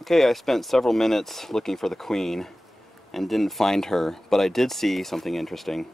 Okay, I spent several minutes looking for the queen and didn't find her, but I did see something interesting.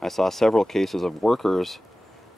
I saw several cases of workers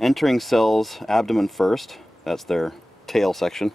entering cells abdomen first, that's their tail section,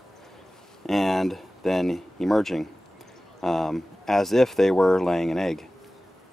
and then emerging um, as if they were laying an egg.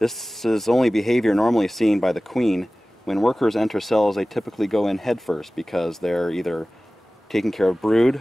This is only behavior normally seen by the queen. When workers enter cells, they typically go in head first because they're either taking care of brood,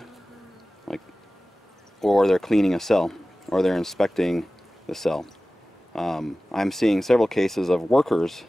or they're cleaning a cell, or they're inspecting the cell. Um, I'm seeing several cases of workers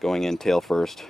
going in tail first,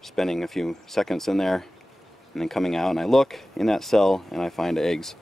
spending a few seconds in there, and then coming out, and I look in that cell and I find eggs.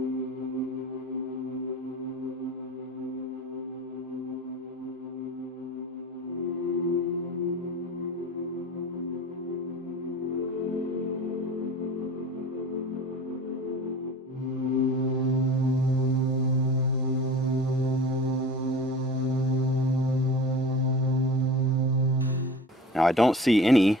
Now I don't see any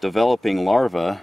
developing larvae,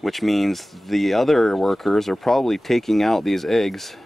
which means the other workers are probably taking out these eggs,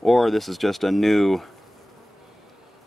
or this is just a new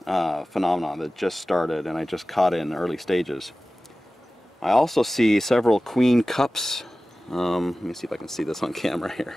uh, phenomenon that just started and I just caught it in early stages. I also see several queen cups. Um, let me see if I can see this on camera here.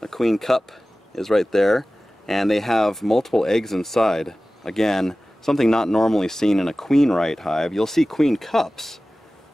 The queen cup is right there, and they have multiple eggs inside. Again, something not normally seen in a queen right hive. You'll see queen cups,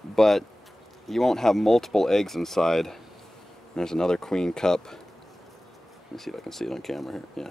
but you won't have multiple eggs inside. There's another queen cup. Let me see if I can see it on camera here. Yeah,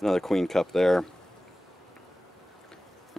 another queen cup there.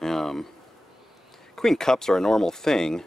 Um, queen cups are a normal thing,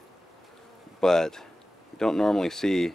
but you don't normally see.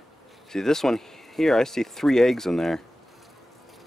See this one here, I see three eggs in there.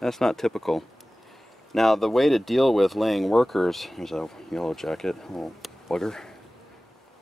That's not typical. Now the way to deal with laying workers, there's a yellow jacket, a little bugger.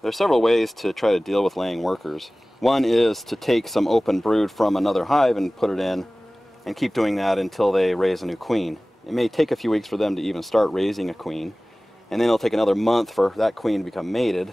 There's several ways to try to deal with laying workers. One is to take some open brood from another hive and put it in and keep doing that until they raise a new queen. It may take a few weeks for them to even start raising a queen and then it'll take another month for that queen to become mated.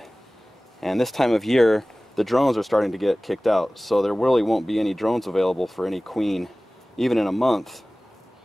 And this time of year, the drones are starting to get kicked out, so there really won't be any drones available for any queen, even in a month,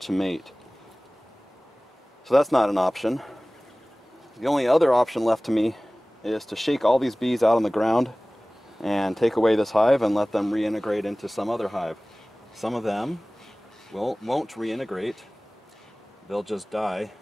to mate. So that's not an option. The only other option left to me is to shake all these bees out on the ground and take away this hive and let them reintegrate into some other hive. Some of them will, won't reintegrate. They'll just die.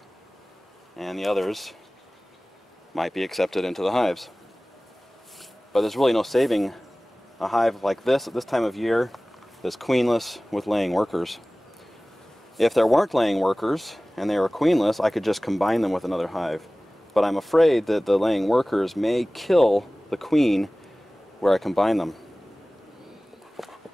And the others might be accepted into the hives. But there's really no saving a hive like this at this time of year that's queenless with laying workers. If there weren't laying workers and they were queenless, I could just combine them with another hive. But I'm afraid that the laying workers may kill the queen where I combine them.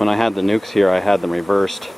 When I had the nukes here, I had them reversed.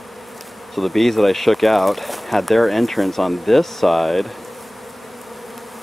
So the bees that I shook out had their entrance on this side,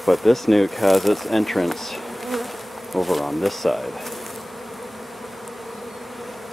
but this nuke has its entrance over on this side.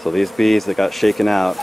So these bees that got shaken out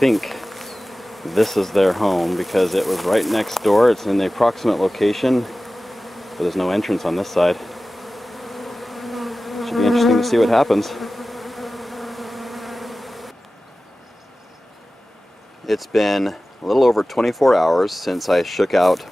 think this is their home because it was right next door. It's in the approximate location, but there's no entrance on this side. Should be interesting to see what happens. It's been a little over 24 hours since I shook out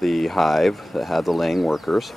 the hive that had the laying workers.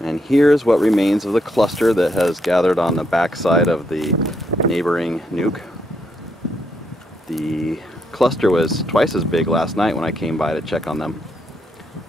And here's what remains of the cluster that has gathered on the backside of the neighboring nuke. The cluster was twice as big last night when I came by to check on them.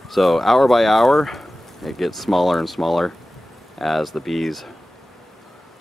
So hour by hour, it gets smaller and smaller as the bees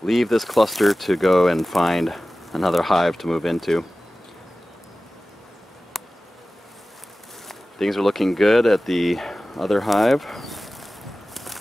leave this cluster to go and find another hive to move into. Things are looking good at the other hive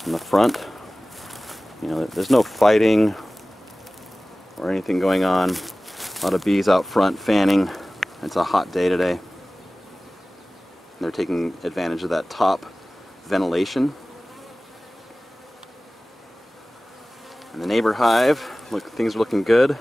in the front. You know, there's no fighting or anything going on. A lot of bees out front fanning. It's a hot day today. They're taking advantage of that top ventilation. And the neighbor hive, look, things are looking good.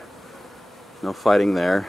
No fighting there.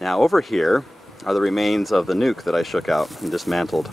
Now over here are the remains of the nuke that I shook out and dismantled.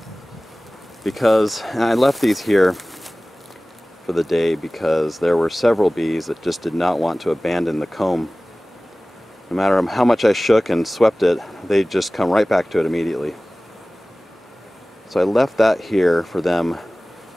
Because, I left these here for the day because there were several bees that just did not want to abandon the comb. No matter how much I shook and swept it, they just come right back to it immediately. So I left that here for them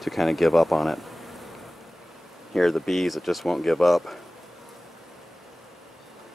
to kind of give up on it. Here are the bees that just won't give up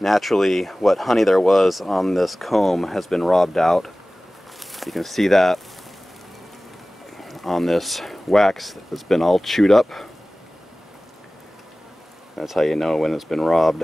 naturally what honey there was on this comb has been robbed out. You can see that on this wax that's been all chewed up. That's how you know when it's been robbed.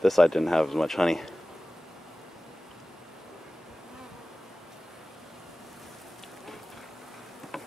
This side didn't have as much honey.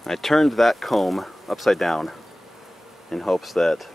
I turned that comb upside down in hopes that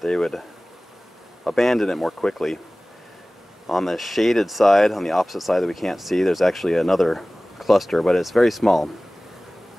they would abandon it more quickly. On the shaded side, on the opposite side that we can't see, there's actually another cluster, but it's very small.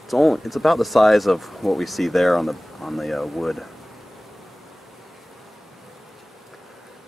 It's only it's about the size of what we see there on the on the uh, wood.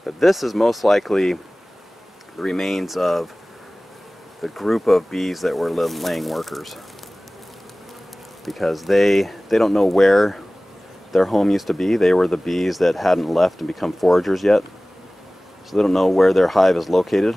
But this is most likely the remains of the group of bees that were laying workers because they they don't know where their home used to be. They were the bees that hadn't left and become foragers yet. So they don't know where their hive is located.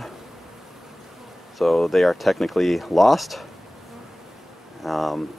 So they are technically lost. Um,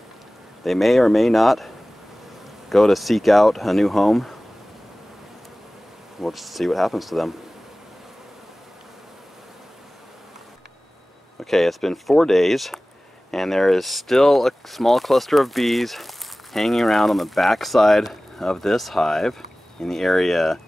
they may or may not go to seek out a new home. We'll just see what happens to them. Okay, it's been four days and there is still a small cluster of bees hanging around on the back side of this hive in the area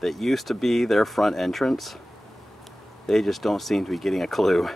that used to be their front entrance. They just don't seem to be getting a clue.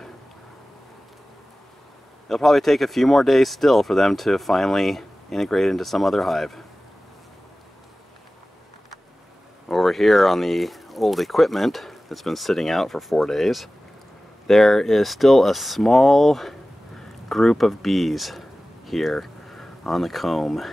It'll probably take a few more days still for them to finally integrate into some other hive. Over here on the old equipment that's been sitting out for four days, there is still a small group of bees here on the comb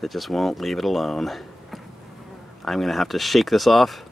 that just won't leave it alone. I'm going to have to shake this off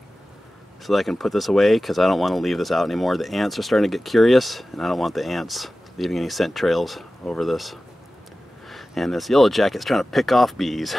so that I can put this away because I don't want to leave this out anymore. The ants are starting to get curious and I don't want the ants leaving any scent trails over this. And this yellow jacket's trying to pick off bees.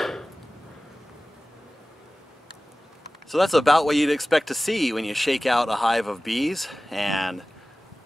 So that's about what you'd expect to see when you shake out a hive of bees and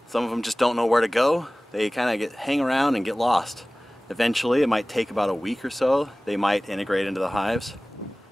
some of them just don't know where to go. They kind of get hang around and get lost. Eventually, it might take about a week or so, they might integrate into the hives.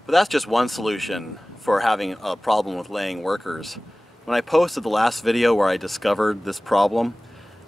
But that's just one solution for having a problem with laying workers. When I posted the last video where I discovered this problem,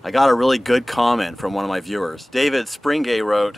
I got a really good comment from one of my viewers. David Springay wrote,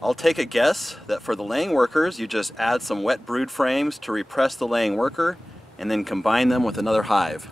I'll take a guess that for the laying workers, you just add some wet brood frames to repress the laying worker and then combine them with another hive.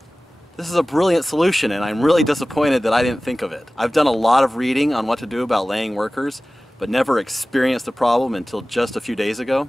This is a brilliant solution and I'm really disappointed that I didn't think of it. I've done a lot of reading on what to do about laying workers, but never experienced the problem until just a few days ago.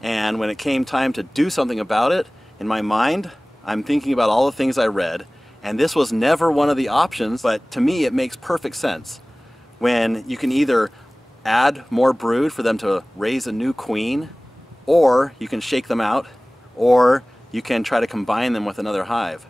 And when it came time to do something about it, in my mind, I'm thinking about all the things I read, and this was never one of the options, but to me it makes perfect sense. When you can either add more brood for them to raise a new queen, or you can shake them out, or you can try to combine them with another hive.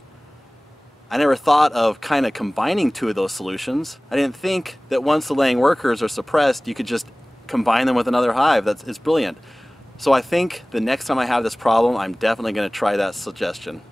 I never thought of kind of combining two of those solutions. I didn't think that once the laying workers are suppressed, you could just combine them with another hive. That's it's brilliant. So I think the next time I have this problem, I'm definitely going to try that suggestion.